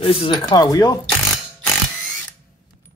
This is a car wheel.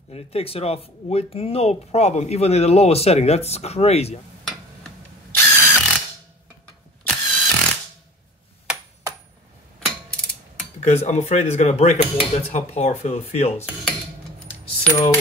And it takes it off with no problem, even in the lowest setting. That's crazy. Because I'm afraid it's gonna break a bolt, that's how powerful it feels. So,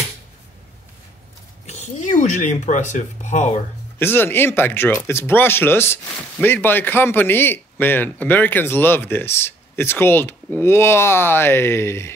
hugely impressive power. This is an impact drill. It's brushless, made by a company. Man, Americans love this. It's called Why.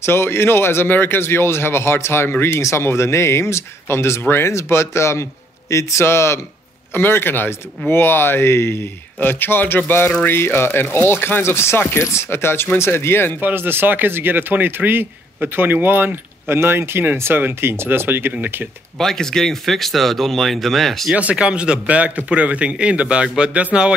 So, you know, as Americans, we always have a hard time reading some of the names on these brands, but um, it's uh, Americanized. Why? A charger battery uh, and all kinds of sockets attachments at the end. As far as the sockets, you get a 23, a 21, a 19 and 17 so that's what you get in the kit bike is getting fixed uh, don't mind the mess yes it comes with a bag to put everything in the bag but that's not why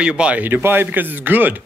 you buy it you buy it because it's good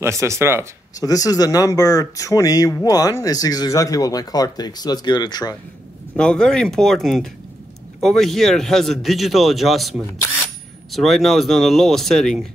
let's test it out. So this is the number 21 this is exactly what my car takes. Let's give it a try. Now very important. Over here it has a digital adjustment. So right now it's on the lowest setting.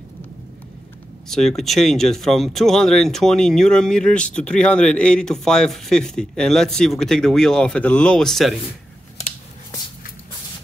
So you could change it from 220 newton meters to 380 to 550. And let's see if we could take the wheel off at the lowest setting.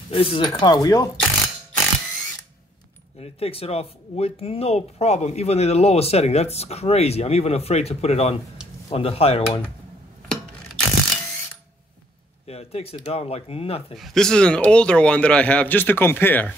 This is a car wheel. And it takes it off with no problem, even in the lowest setting. That's crazy. I'm even afraid to put it on, on the higher one. Yeah, it takes it down like nothing. This is an older one that I have just to compare.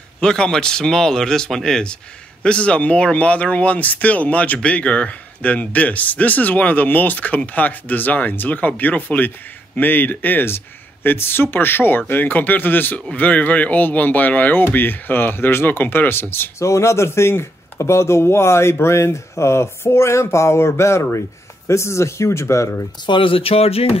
Look how much smaller this one is. This is a more modern one, still much bigger than this. This is one of the most compact designs. Look how beautifully made is. It's super short and compared to this very, very old one by Ryobi, uh, there's no comparisons. So another thing about the Y brand uh, 4 amp hour battery. This is a huge battery. As far as the charging,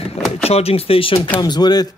uh, charging station comes with it.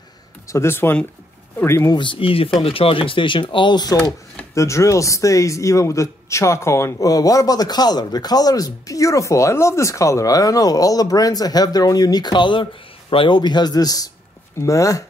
So this one removes easy from the charging station. Also, the drill stays even with the chuck on. Uh, what about the color? The color is beautiful. I love this color. I don't know. All the brands have their own unique color. Ryobi has this meh.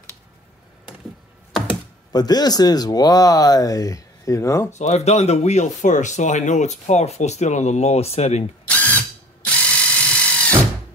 But this is why, you know? So I've done the wheel first, so I know it's powerful still on the lowest setting.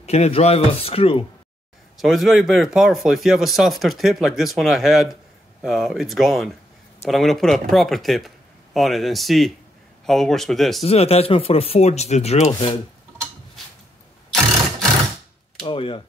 Can it drive a screw? So it's very, very powerful. If you have a softer tip like this one I had, uh, it's gone. But I'm gonna put a proper tip on it and see how it works with this. This is an attachment for a forge the drill head. Oh yeah.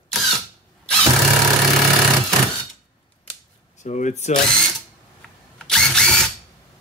So it's uh,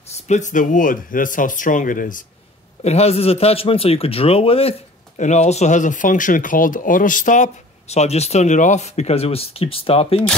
splits the wood. That's how strong it is. It has this attachment so you could drill with it. And it also has a function called auto stop. So I've just turned it off because it was keep stopping.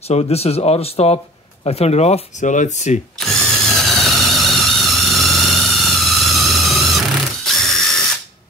So this is auto stop. I turned it off. So let's see.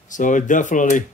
So it definitely,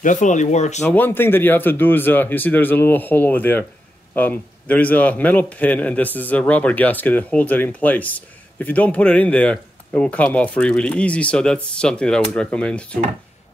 definitely works. Now one thing that you have to do is, uh, you see there's a little hole over there. Um, there is a metal pin and this is a rubber gasket that holds it in place. If you don't put it in there, it will come off really, really easy. So that's something that I would recommend too.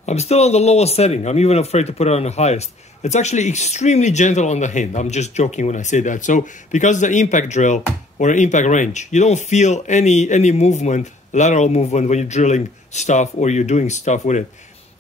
I'm still on the lowest setting. I'm even afraid to put it on the highest. It's actually extremely gentle on the hand. I'm just joking when I say that. So because the impact drill or impact wrench, you don't feel any any movement, lateral movement when you're drilling stuff or you're doing stuff with it.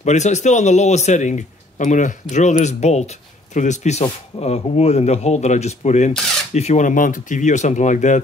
But it's still on the lowest setting. I'm gonna drill this bolt through this piece of uh, wood and the hole that I just put in. If you want to mount a TV or something like that.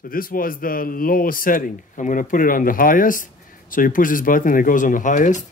So this was the lowest setting. I'm gonna put it on the highest. So you push this button and it goes on the highest.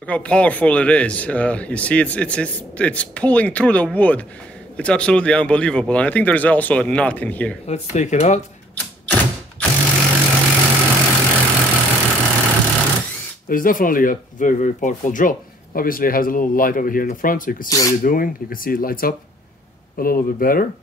Look how powerful it is. Uh, you see, it's, it's, it's, it's pulling through the wood. It's absolutely unbelievable. And I think there's also a nut in here. Let's take it out. It's definitely a very, very powerful drill. Obviously, it has a little light over here in the front, so you can see what you're doing. You can see it lights up a little bit better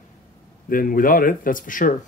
than without it, that's for sure.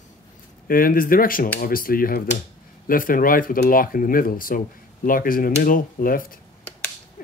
And it's directional. Obviously, you have the left and right with the lock in the middle. So lock is in the middle, left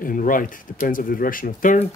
and right, depends on the direction of turn.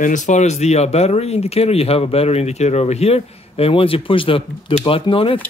And as far as the uh, battery indicator, you have a battery indicator over here. And once you push the, the button on it,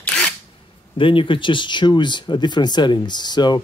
then you could just choose uh, different settings. So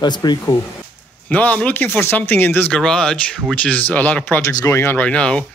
that's pretty cool. Now I'm looking for something in this garage, which is a lot of projects going on right now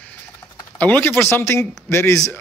I'm looking for something that is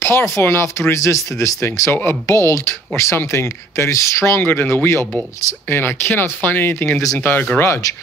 powerful enough to resist this thing. So a bolt or something that is stronger than the wheel bolts. And I cannot find anything in this entire garage.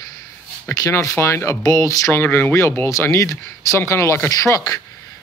I cannot find a bolt stronger than a wheel bolts. I need some kind of like a truck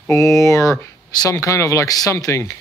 or some kind of like something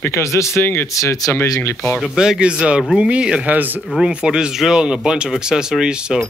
because this thing it's it's amazingly powerful. The bag is uh, roomy. It has room for this drill and a bunch of accessories, so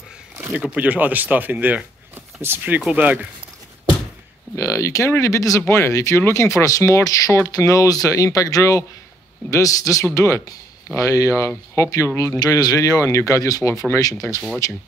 you can put your other stuff in there. It's a pretty cool bag. Uh, you can't really be disappointed if you're looking for a small, short-nosed uh, impact drill. This this will do it. I uh, hope you enjoyed this video and you got useful information. Thanks for watching.